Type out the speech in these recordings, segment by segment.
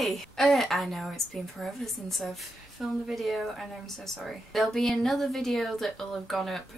Hi! Uh, I know it's been forever since I've filmed a video and I'm so sorry. There'll be another video that will have gone up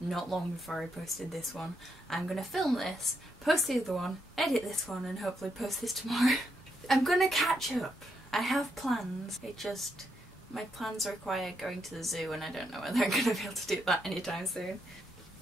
not long before I posted this one. I'm gonna film this, post the other one, edit this one and hopefully post this tomorrow. I'm gonna catch up. I have plans. It just... my plans require going to the zoo and I don't know whether I'm gonna be able to do that anytime soon.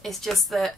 It's just that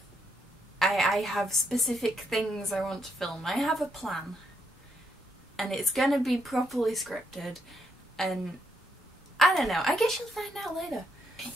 I, I have specific things I want to film. I have a plan and it's gonna be properly scripted and I don't know, I guess you'll find out later.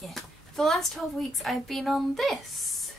Yeah. For the last 12 weeks I've been on this.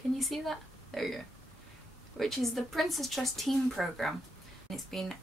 Can you see that? There you go. Which is the Prince's Trust Team Programme. It's been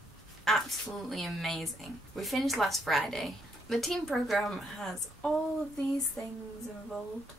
absolutely amazing. We finished last Friday. The team programme has all of these things involved.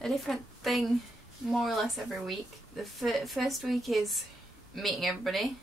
A different thing more or less every week. The first week is meeting everybody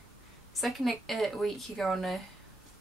Second uh, week you go on a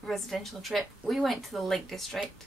residential trip. We went to the Lake District.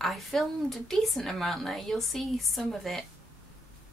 I filmed a decent amount there. You'll see some of it.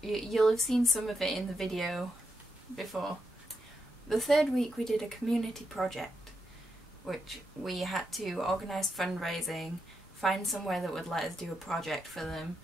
You'll have seen some of it in the video before. The third week we did a community project which we had to organise fundraising, find somewhere that would let us do a project for them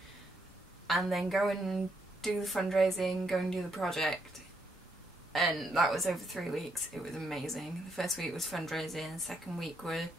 and then go and do the fundraising, go and do the project and that was over three weeks. It was amazing. The first week was fundraising, the second week were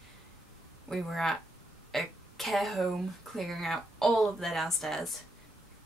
we were at a care home clearing out all of the downstairs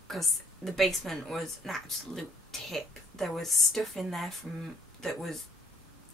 because the basement was an absolute tip. There was stuff in there from that was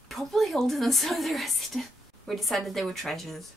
probably older than some of the residents. We decided they were treasures.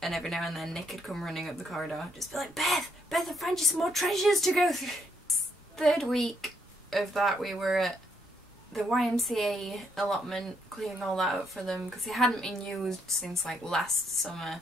And every now and then Nick would come running up the corridor, just be like, Beth, Beth, I found you some more treasures to go through. Third week of that we were at the YMCA allotment, clearing all that up for them because it hadn't been used since like last summer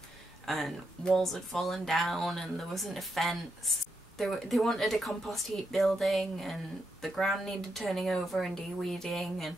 and walls had fallen down and there wasn't a fence. They, were, they wanted a compost heap building and the ground needed turning over and de-weeding and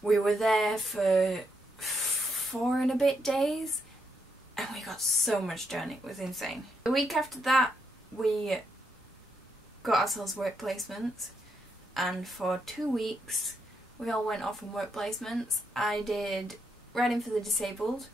we were there for four and a bit days and we got so much done, it was insane. The week after that we got ourselves work placements and for two weeks we all went off on work placements. I did Reading for the Disabled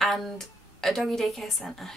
and a doggy daycare centre.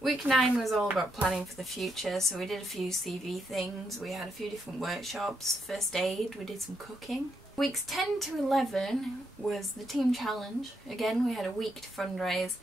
Week 9 was all about planning for the future, so we did a few CV things, we had a few different workshops, first aid, we did some cooking. Weeks 10 to 11 was the team challenge. Again, we had a week to fundraise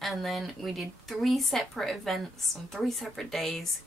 and then we did three separate events on three separate days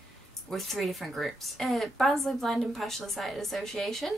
with three different groups. Uh, Barnsley Blind and Partially Sighted Association,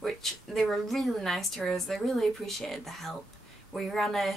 which they were really nice to us, they really appreciated the help. We ran a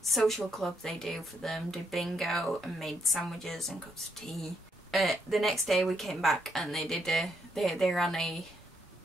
social club they do for them, did bingo and made sandwiches and cups of tea. Uh, the next day we came back and they did a, they, they ran a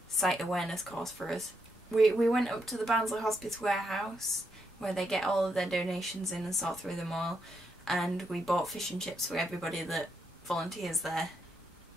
sight awareness course for us. We, we went up to the Barnsley Hospice warehouse where they get all of their donations in and sort through them all and we bought fish and chips for everybody that volunteers there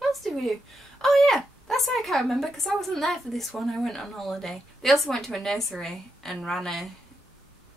what else did we do? Oh yeah, that's why I can't remember because I wasn't there for this one. I went on holiday. They also went to a nursery and ran a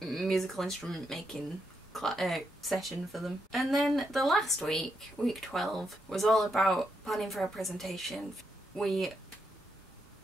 musical instrument making uh, session for them. And then the last week, week 12, was all about planning for a presentation. We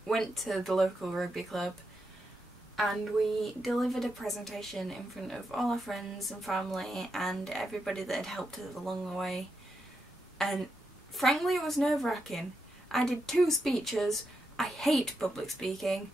went to the local rugby club and we delivered a presentation in front of all our friends and family and everybody that had helped us along the way. And Frankly, it was nerve-wracking. I did two speeches. I hate public speaking.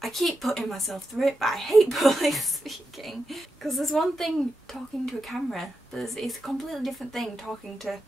I keep putting myself through it, but I hate public speaking. Because there's one thing talking to a camera, there's, it's a completely different thing talking to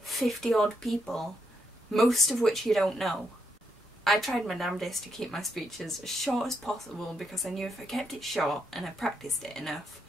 50 odd people, most of which you don't know. I tried my damnedest to keep my speeches as short as possible because I knew if I kept it short and I practiced it enough,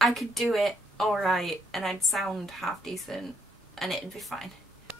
I could do it alright and I'd sound half decent and it'd be fine.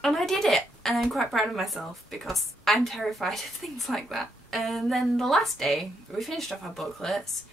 And I did it, and I'm quite proud of myself because I'm terrified of things like that. And then the last day, we finished off our booklets.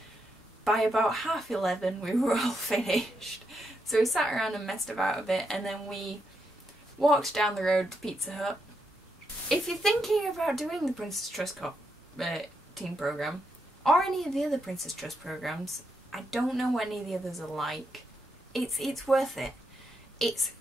By about half 11 we were all finished. So we sat around and messed about a bit and then we walked down the road to Pizza Hut. If you're thinking about doing the Prince's Trust uh, team programme, or any of the other Prince's Trust programmes, I don't know what any of the others are like. It's, it's worth it. It's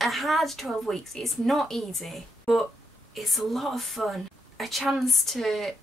a hard 12 weeks. It's not easy, but it's a lot of fun. A chance to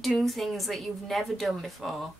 do things that you've never done before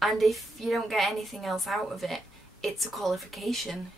And if you don't get anything else out of it, it's a qualification.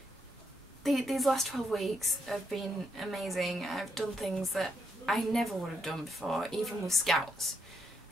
The, these last 12 weeks have been amazing. I've done things that I never would have done before, even with scouts.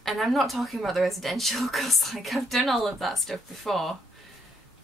And I'm not talking about the residential because like I've done all of that stuff before.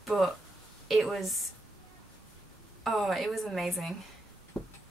But it was oh, it was amazing.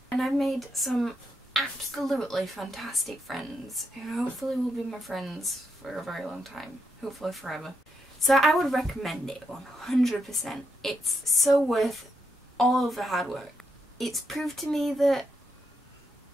And I've made some absolutely fantastic friends who hopefully will be my friends for a very long time. Hopefully forever. So I would recommend it 100%. It's so worth all of the hard work. It's proved to me that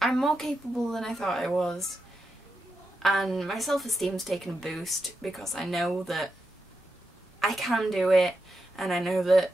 I'm more capable than I thought I was and my self-esteem's taken a boost because I know that I can do it and I know that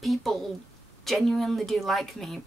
people genuinely do like me.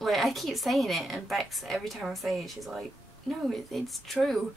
Like I keep saying it and Bex every time I say it she's like no it's true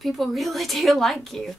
people really do like you.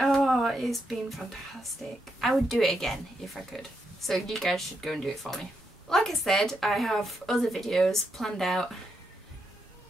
Oh it's been fantastic. I would do it again if I could so you guys should go and do it for me. Like I said I have other videos planned out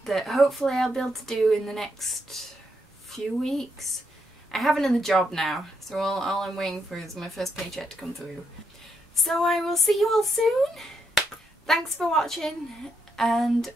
that hopefully I'll be able to do in the next few weeks. I have another job now, so all, all I'm waiting for is my first paycheck to come through. So I will see you all soon. Thanks for watching, and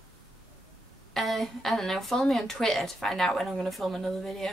uh, I don't know, follow me on Twitter to find out when I'm going to film another video.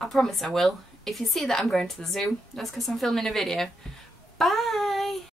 I promise I will. If you see that I'm going to the zoo, that's because I'm filming a video.